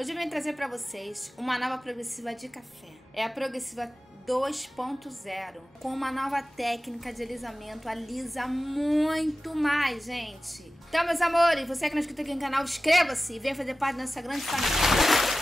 Hoje eu venho trazer para vocês uma nova progressiva de café. É a progressiva 2.0, com uma nova técnica de alisamento, alisa muito mais, gente. Então, meus amores, você que não é inscrito aqui no canal, inscreva-se e venha fazer parte dessa grande família.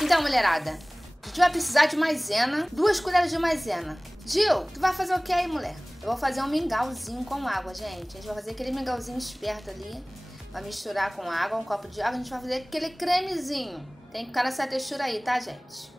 Então, mulherada, a gente vai precisar de maisena, duas colheres de maisena. Gil, tu vai fazer o que aí, mulher? Eu vou fazer um mingauzinho com água, gente. A gente vai fazer aquele mingauzinho esperto ali. Vai misturar com água, um copo de água. A gente vai fazer aquele cremezinho. Tem que ficar nessa textura aí, tá, gente?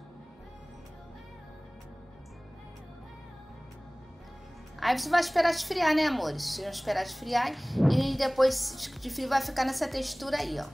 Aí você vai esperar esfriar, né, amores? Vocês vão esperar esfriar e depois de frio vai ficar nessa textura aí, ó.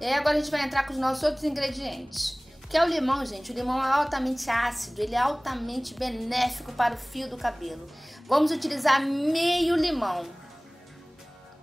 E agora a gente vai entrar com os nossos outros ingredientes. Que é o limão, gente. O limão é altamente ácido, ele é altamente benéfico para o fio do cabelo. Vamos utilizar meio limão.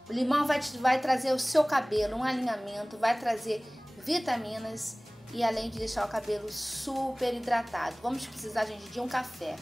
O limão vai, vai trazer o seu cabelo um alinhamento, vai trazer vitaminas e além de deixar o cabelo super hidratado. Vamos precisar, gente, de um café.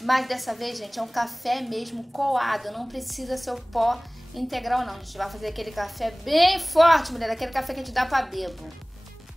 Mas dessa vez, gente, é um café mesmo coado, não precisa ser o pó integral não. A gente vai fazer aquele café bem forte, mulher, aquele café que a gente dá para bebo,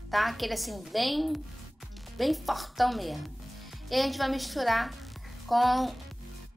tá? Aquele assim bem bem fortão mesmo. E a gente vai misturar com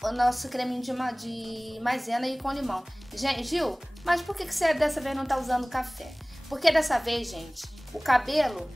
o nosso creminho de, de maisena e com limão. Gente, Gil, mas por que, que você dessa vez não tá usando café? Porque dessa vez, gente, o cabelo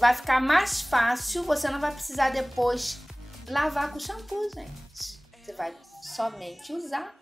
vai ficar mais fácil, você não vai precisar depois lavar com shampoo, gente. Você vai somente usar,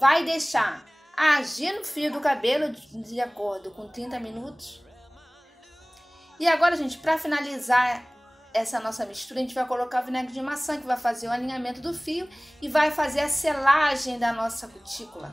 vai deixar agir no fio do cabelo de acordo com 30 minutos. E agora, gente, para finalizar essa nossa mistura, a gente vai colocar o vinagre de maçã, que vai fazer o alinhamento do fio e vai fazer a selagem da nossa cutícula.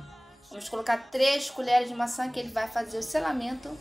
Vamos colocar 3 colheres de maçã, que ele vai fazer o selamento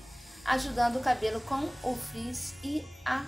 ajudando o cabelo com o frizz e a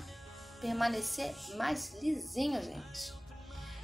permanecer mais lisinho, gente.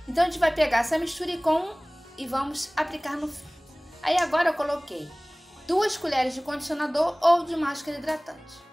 Então a gente vai pegar essa mistura com e vamos aplicar no. Aí agora eu coloquei duas colheres de condicionador ou de máscara hidratante.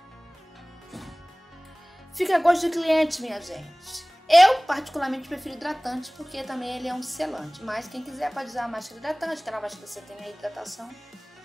Fica a gosto do cliente, minha gente. Eu particularmente prefiro hidratante porque também ele é um selante. Mas quem quiser pode usar a máscara hidratante, aquela máscara que você tem a hidratação.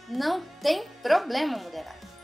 Não tem problema, mulherada.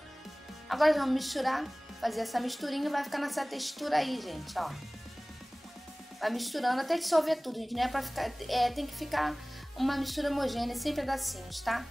Agora vamos misturar, fazer essa misturinha, vai ficar nessa textura aí, gente, ó. Vai misturando até dissolver tudo, gente, né? Pra ficar, é, tem que ficar uma mistura homogênea, sem pedacinhos, tá?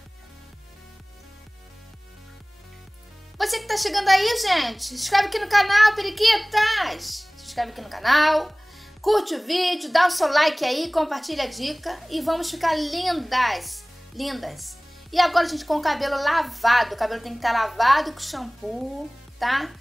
Você que tá chegando aí, gente, se inscreve aqui no canal, periquitas! Se inscreve aqui no canal, curte o vídeo, dá o seu like aí, compartilha a dica e vamos ficar lindas, lindas. E agora, gente, com o cabelo lavado. O cabelo tem que estar lavado com shampoo, tá?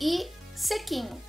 E sequinho.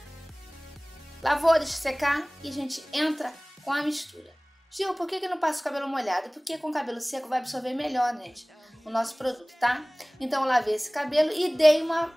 Lavou, deixa secar e a gente entra com a mistura. Gil, por que, que não passa o cabelo molhado? Porque com o cabelo seco vai absorver melhor, gente, o nosso produto, tá? Então eu lavei esse cabelo e dei uma,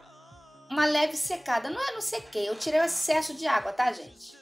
uma leve secada. Não é, não sequei, eu tirei o excesso de água, tá, gente?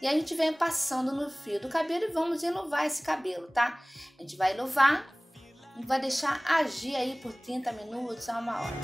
E a gente vem passando no fio do cabelo e vamos enovar esse cabelo, tá? A gente vai enovar e vai deixar agir aí por 30 minutos a uma hora.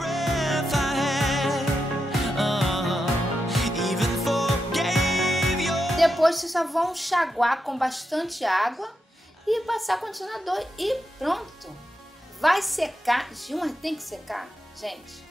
Depois vocês só vão enxaguar com bastante água e passar condicionador e pronto. Vai secar. Gilma, tem que secar, gente.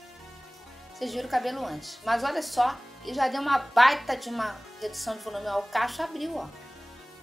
Vocês viram o cabelo antes. Mas olha só, e já deu uma baita de uma redução de volume, ó, o cacho abriu, ó.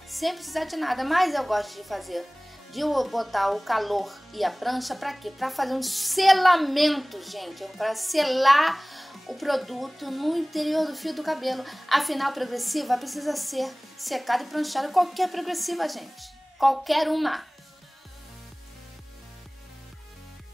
Sem precisar de nada, mas eu gosto de fazer, de botar o calor e a prancha para quê? Para fazer um selamento, gente, para selar o produto no interior do fio do cabelo. Afinal, progressiva precisa ser secada e pranchada, qualquer progressiva, gente, qualquer uma.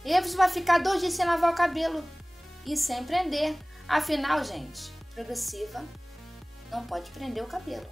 E aí você vai ficar dois dias sem lavar o cabelo e sem prender. Afinal, gente, progressiva não pode prender o cabelo.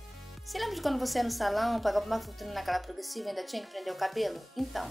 Você lembra de quando você ia no salão, pagava uma fortuna naquela progressiva e ainda tinha que prender o cabelo? Então,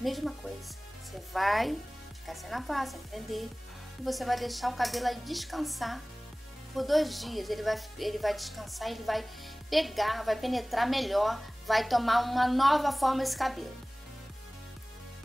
mesma coisa. Você vai ficar sem lavar, sem prender, e você vai deixar o cabelo aí descansar por dois dias. Ele vai, ele vai descansar, ele vai pegar, vai penetrar melhor, vai tomar uma nova forma esse cabelo.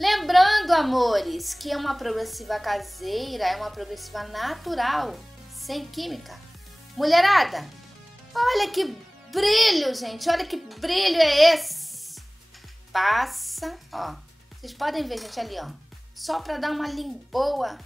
Lembrando, amores, que é uma progressiva caseira, é uma progressiva natural, sem química. Mulherada, olha que brilho, gente, olha que brilho é esse. Passa, ó, vocês podem ver, gente, ali, ó, só para dar uma limboa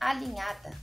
alinhada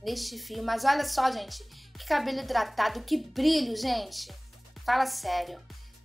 neste fio. Mas olha só, gente, que cabelo hidratado, que brilho, gente. Fala sério.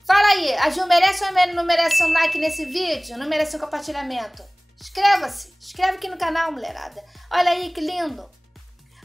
Fala aí, a Ju merece ou não merece um like nesse vídeo? Não merece um compartilhamento? Inscreva-se, inscreve aqui no canal, mulherada. Olha aí que lindo.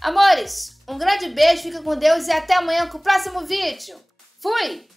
Amores, um grande beijo, fica com Deus e até amanhã com o próximo vídeo. Fui!